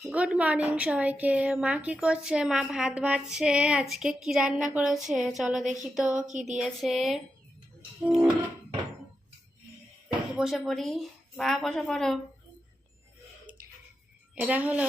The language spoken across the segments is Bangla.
গুড মর্নিং সবাইকে। মা কি করছে? মা ভাত ভাজছে আজকে কি রান্না করেছে? চলো দেখি তো কি দিয়েছে। দেখি বসে পড়ি। বা বসে পড়ো। এটা হলো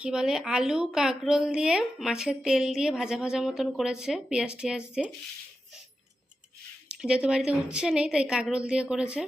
কি বলে, আলু, কাঁকরোল দিয়ে, মাছের তেল দিয়ে ভাজা ভাজা মতন করেছে, পেঁয়াজ টিয়াজ দিয়ে। যেহেতু বাড়িতে উচ্ছে নেই, তাই কাঁকরোল দিয়ে করেছে।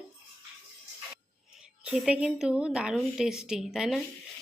খেতে কিন্তু দারুণ টেস্টি তাই না?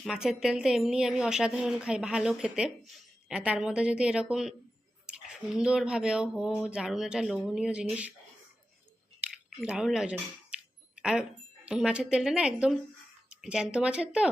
মাছের তেল তো এমনি আমি অসাধারণ খাই, ভালো খেতে। তার মধ্যে যদি এরকম সুন্দরভাবেও হো, দারুণ একটা লোভনীয় জিনিস, দারুণ লাগছে। আর মাছের তেলটা না একদম জ্যান্ত মাছের তো,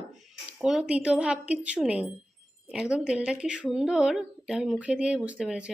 কোনো তিতো ভাব কিচ্ছু নেই। একদম তেলটা কি সুন্দর, যে আমি মুখে দিয়েই বুঝতে পেরেছি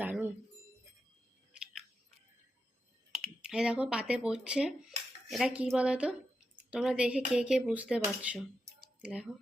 দারুণ। এই দেখো, পাতে পড়ছে। এটা কি বলো তো তোমরা দেখে কে কে বুঝতে পারছ? দেখো।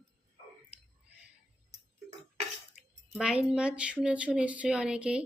বাইন মাছ শুনেছো নিশ্চয়ই অনেকেই।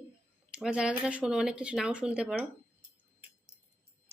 আবার যারা যারা শোনো, অনেক কিছু নাও শুনতে পারো।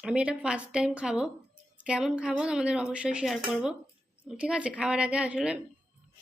আমি এটা ফার্স্ট টাইম খাব। কেমন খাব তোমাদের অবশ্যই শেয়ার করব। ঠিক আছে, খাওয়ার আগে আসলে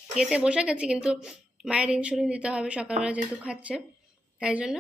খেতে বসে গেছি, কিন্তু মায়ের ইনসুলিন দিতে হবে, সকালবেলা যেহেতু খাচ্ছে, তাই জন্য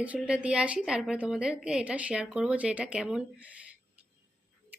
ইনসুলিনটা দিয়ে আসি, তারপরে তোমাদেরকে এটা শেয়ার করব যে এটা কেমন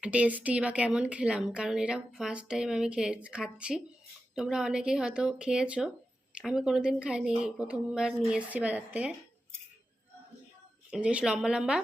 টেস্টি বা কেমন খেলাম, কারণ এটা ফার্স্ট টাইম আমি খেয়ে, খাচ্ছি। তোমরা অনেকেই হয়তো খেয়েছো। আমি কোনো দিন খাইনি, প্রথমবার নিয়ে এসেছি বাজার থেকে। বেশ লম্বা লম্বা।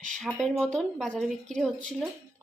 সাপের মতন বাজারে বিক্রি হচ্ছিল।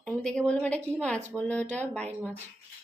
আমি দেখে বললাম, এটা কী মাছ? বলল, এটা বাইন মাছ।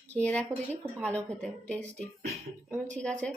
খেয়ে দেখো দিদি খুব ভালো খেতে টেস্টি আমি ঠিক আছে,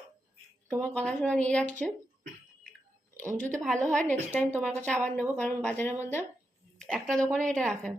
তোমার কথা শোনা নিয়ে যাচ্ছি। যদি ভালো হয় নেক্সট টাইম তোমার কাছে আবার নেব, কারণ বাজারের মধ্যে একটা দোকানে এটা রাখে।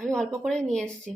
আমি অল্প করে নিয়ে এসেছি।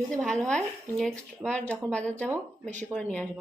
যদি ভালো হয় নেক্সট বার যখন বাজার যাব, বেশি করে নিয়ে আসব।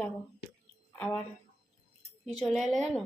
দেখো, আবার কি চলে এলে জানো?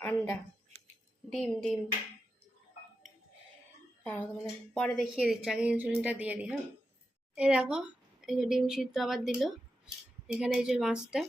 আন্ডা, ডিম ডিম। তারপর তোমাদের পরে দেখিয়ে দিচ্ছি, আগে ইনসুলিনটা দিয়ে দিই হ্যাঁ? এই দেখো, এই যে ডিম সিদ্ধ আবার দিল। এখানে এই যে মাছটা।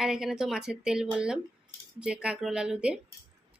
আর এখানে তো মাছের তেল বললাম, যে কাঁকরোল আলু দিয়ে।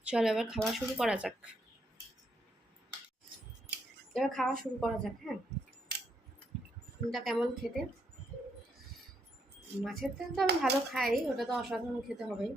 চলো এবার খাওয়া শুরু করা যাক। এবার খাওয়া শুরু করা যাক হ্যাঁ? কোনটা কেমন খেতে? মাছের তেল তো আমি ভালো খাই, ওটা তো অসাধারণ খেতে হবেই।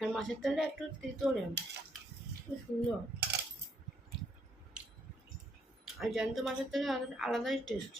আর মাছের তেলটা একটু তিতো খুব সুন্দর। আর জ্যান্ত মাছের আলাদা- আলাদাই টেস্ট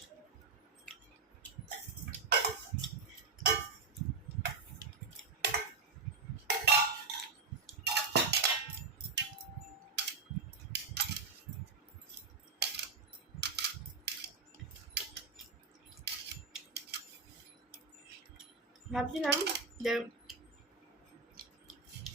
ভাবছিলাম যে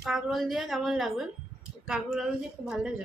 কাঁকরোল দিয়ে কেমন লাগবে? কাঁকরোল আলু দিয়ে খুব ভালো লাগছে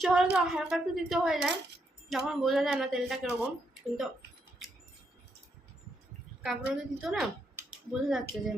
উচ্চ হলে তো হালকা একটু দিতে হয়ে যায়। যখন বোঝা যায় না তেলটা কীরকম, কিন্তু কাঁকরোলে দিত না, বোঝা যাচ্ছে যে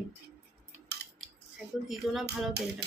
একদম দিত না ভালো তেলটা।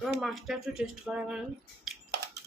আমার মাছটা একটু টেস্ট করা কারণ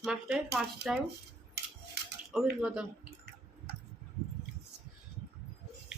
মাছটাই ফার্স্ট টাইম অভিজ্ঞতা।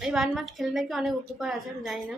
এই বান মাছ খেলে নাকি অনেক উপকার আছে, আমি জানি না।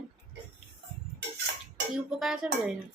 কি উপকার আছে আমি জানি না।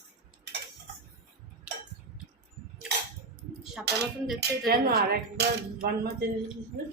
সাপের মতন দেখতে কেন? আর একবার বান মাছ এনে না?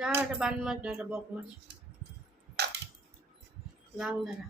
না এটা বান মাছ না এটা বক মাছ। গাংধারা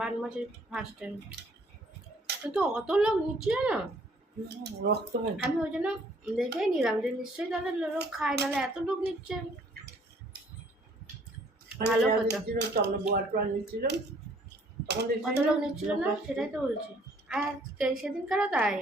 বান মাছের ফার্স্ট টাইম কিন্তু অত লোক নিচ্ছে না। রক্ত আমি ওই জন্য দেখেই নিলাম যে নিশ্চয়ই তাহলে লোক খায় নাহলে এত লোক নিচ্ছে। ভালো যারা কথা। দিচ্ছিল, তো আমরা বোয়ার প্রাণ নিচ্ছিলাম। তখন কত লোক নিচ্ছিল না? সেটাই তো বলছি। আর তাই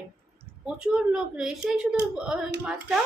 প্রচুর লোক এসেই শুধু ওই মাছটা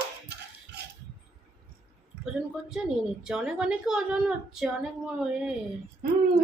ওজন করছে নিয়ে নিচ্ছে। অনেক অনেকে ওজন হচ্ছে অনেক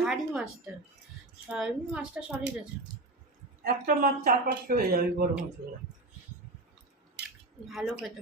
ভারী মাছটা। এমনি মাছটা সলিড আছে একটা মাছ চার পাঁচশো হয়ে যাবে বড় মাছ ভালো খেতে।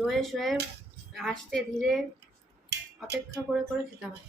রয়ে শোয়ে আসতে ধীরে অপেক্ষা করে করে খেতে হয়।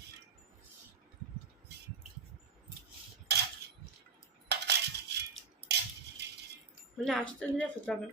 মানে আসতে ধীরে খেতে হবে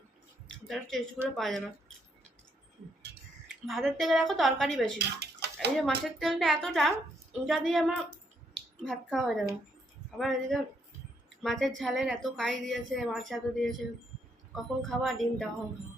তার টেস্টগুলো পাওয়া যাবে ভাতের থেকে দেখো তরকারি বেশি এই যে মাছের তেলটা এতটা ওটা দিয়ে আমার ভাত খাওয়া হয়ে যাবে। আবার এদিকে মাছের ঝালের এত কাই দিয়েছে, মাছ এত দিয়েছে। কখন খাওয়া ডিমটা কখন খাওয়া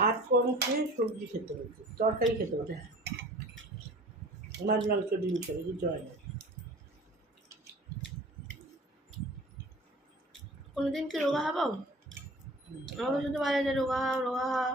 ভাত কম খেয়ে সবজি খেতে বলছে তরকারি খেতে বলে মাছ মাংস ডিম খেলে কিছু হয় না। কোনোদিন কি রোগা হব? আমাকে শুধু বলে যে রোগা হও রোগা হও।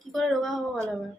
কী করে রোগা হব বলো এবার?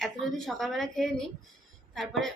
এত যদি সকালবেলা খেয়ে নিই তারপরে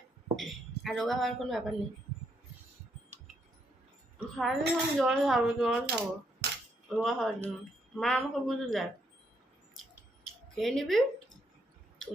আর রোগা হওয়ার কোনো ব্যাপার নেই। আমি জল খাব জল খাব। রোগা হওয়ার জন্য। মা আমাকে বুঝে দেয় খেয়ে নিবি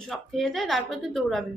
সব খেয়ে দেয় তারপর তুই দৌড়াবি।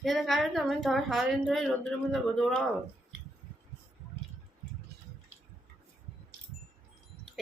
খেয়ে দেয় কারণ আমি ধর সারাদিন ধরে রোদ্রের মধ্যে দৌড়াবো।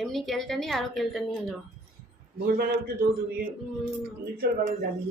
এমনি কেলটা নিয়ে আরও কেলটা নিয়ে যাওয়া ভোরবেলা উঠে দৌড়বি বিকেলবেলা যাবি।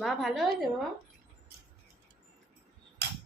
মা ভালো হয়েছে মা?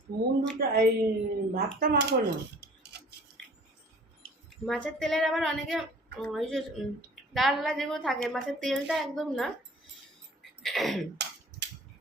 মুন্ডুটা এই ভাতটা মাখো না। মাছের তেলের আবার অনেকে ওই যে ডালনা যেগুলো থাকে মাছের তেলটা একদম না।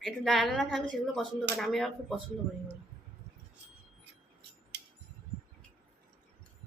একটু ডালনা থাকলে সেগুলো পছন্দ করে আমি আবার খুব পছন্দ করি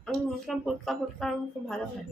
আমি মুসলাম ফুটকা ফুটকা আমি খুব ভালো খাই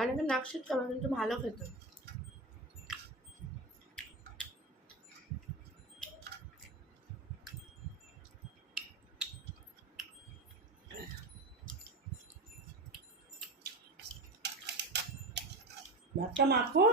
অনেকে নাক শিটকাবে কিন্তু ভালো খেতে। ভাতটা মাখো।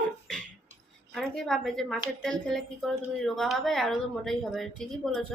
অনেকেই ভাবে যে মাছের তেল খেলে কি করে তুমি রোগা হবে আরও তো মোটাই হবে ঠিকই বলেছ।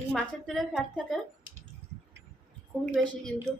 এই মাছের তেলে ফ্যাট থাকে খুবই বেশি কিন্তু।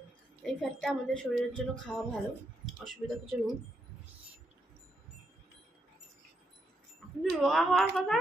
এই ফ্যাটটা আমাদের শরীরের জন্য খাওয়া ভালো, অসুবিধা কিছু নেই। রোগা হওয়ার কথা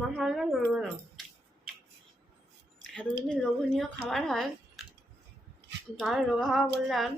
মশালা না। এত যদি লোভনীয় খাবার হয়, তাহলে রোগা হওয়া বললে আর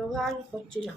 রোগা আর হচ্ছি না।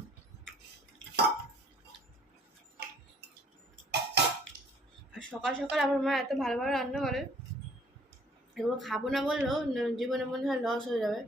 সকাল সকাল আমার মা এত ভালো ভালো রান্না করে। এগুলো খাব না বললেও জীবনে মনে হয় লস হয়ে যাবে।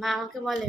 মা আমাকে বলে,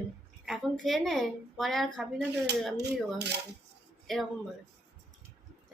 এখন খেয়ে নে, পরে আর খাবি না তো এমনি রোগা হয়ে যাবে। এরকম বলে।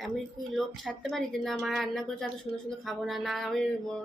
আমি কি লোভ ছাড়তে পারি যে না, মা রান্না করছে, এত সুন্দর সুন্দর খাব না না আমি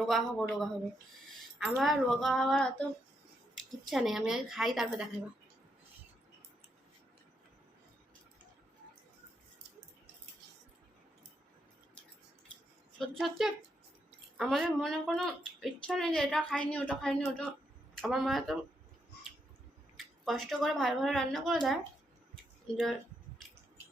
রোগা হব রোগা হব। আমার রোগা হওয়ার অত ইচ্ছা নেই, আমি আগে খাই, তারপর দেখাবো। সত্যি আমাদের মনে কোনো ইচ্ছা নেই যে এটা খাইনি, ওটা খাইনি, ওটা আমার মা তো কষ্ট করে ভালো ভালো রান্না করে দেয়। যে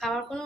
খাবার কোনো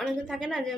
অনেকে থাকে না যে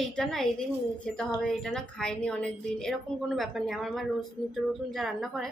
এইটা না এই দিন খেতে হবে এটা না খাইনি অনেক দিন এরকম কোনো ব্যাপার নেই। আমার মা রোজ নিত্য নতুন যা রান্না করে,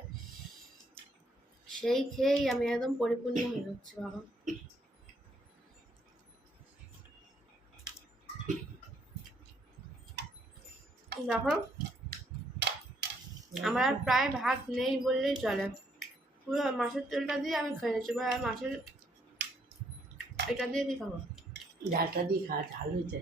সেই খেয়েই আমি একদম পরিপূর্ণ হয়ে যাচ্ছি বাবা। দেখো। আমার আর প্রায় ভাত নেই বললেই চলে। পুরো মাছের তেলটা দিয়ে আমি খেয়ে নিচ্ছি। এবার মাছের এটা দিয়ে কি খাব? ডালটা দিয়ে খা ঝাল হয়েছে।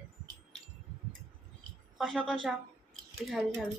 কষা কষা। ঝাল ঝাল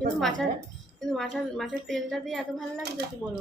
কিন্তু মাছের কিন্তু মাছের মাছের তেলটা দিয়ে এত ভালো লাগছে কি বলব?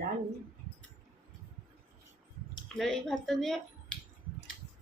জানি। এই ভাতটা দিয়ে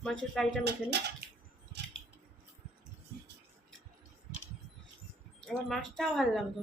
মাছের কারিটা মেখে নিই এবার মাছটাও ভালো লাগতো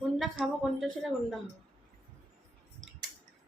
কোনটা খাব, কোনটা ছেড়ে কোনটা খাব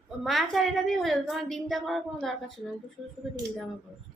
মাছ আর এটা দিয়ে হয়ে যেত তোমার ডিমটা করার কোনো দরকার ছিল না। শুধু শুধু ডিমটা আমার করেছে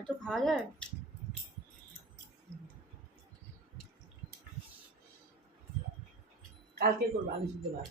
এত খাওয়া যায়? কালকে করব আলু সিদ্ধ ভাত।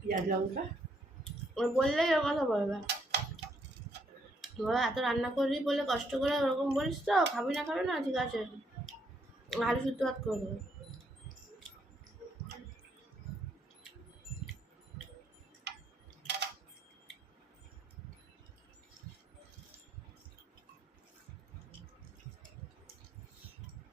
পেঁয়াজ, লঙ্কা। বললেই ওর কথা বলবে। এত রান্না করবি বলে কষ্ট করে ওরকম বলিস তো, খাবি না খাবি না, ঠিক আছে। আলু শুদ্ধ ভাত করে দেবে।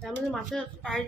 তার মধ্যে মাছের পাড়ি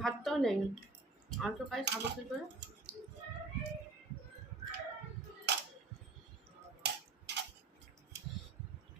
ভাতটাও নেই। তো পাই খাব কি করে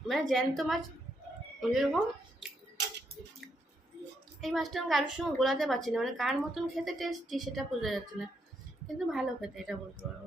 মানে জ্যান্ত মাছ যেরকম এই মাছটা আমি কারোর সঙ্গে গোলাতে পারছি না। মানে কার মতন খেতে টেস্টি সেটা বোঝা যাচ্ছে না। কিন্তু ভালো খেতে, এটা বলতে পারব?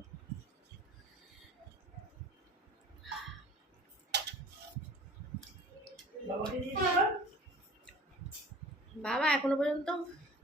বাবা, এখনও পর্যন্ত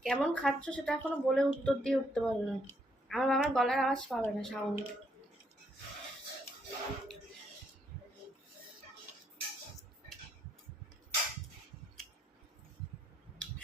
কেমন খাচ্ছ সেটা এখনও বলে উত্তর দিয়ে উঠতে পারবে না। আমার বাবার গলার আওয়াজ পাবে না সাউন্ড।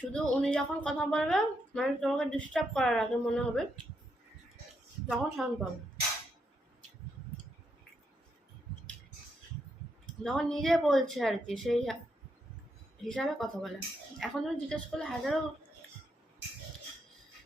শুধু উনি যখন কথা বলবে মানে তোমাকে ডিস্টার্ব করার আগে মনে হবে, তখন সাউন্ড পাবে। যখন নিজে বলছে আর কি, সেই হিসাবে কথা বলে। এখন তুমি জিজ্ঞেস করলে হাজারো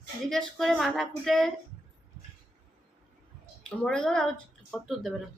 জিজ্ঞেস করে মাথা ফুটে মরে গেলে আর উত্তর দেবে না।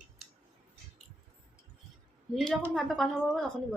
নিজে যখন ভাবে কথা বলব তখনই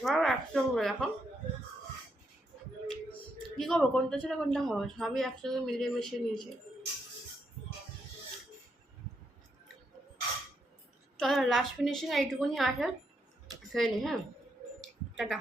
সব এখন কি করব? কোনটা ছেড়ে কোনটা হবে সবই একসঙ্গে মিলিয়ে মিশিয়ে নিয়েছে। চলো লাস্ট ফিনিশিং এইটুকুনি আসে খেয়ে নি হ্যাঁ? টাটা।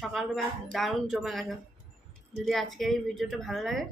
সকালবেলা দারুণ জমে গেছে। যদি আজকে এই ভিডিওটা ভালো লাগে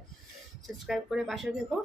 সাবস্ক্রাইব করে পাশে থেকো।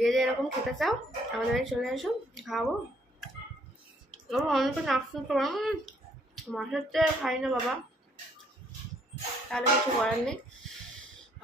যে যে এরকম খেতে চাও, আমাদের বাড়ি চলে আসো এবং অনেকে নাকশো তো মাছের তেল খাই না বাবা। তাহলে কিছু করার নেই।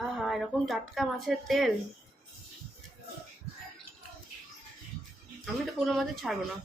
আহা, এরকম টাটকা মাছের তেল। আমি তো কোনো মতে ছাড়বো না।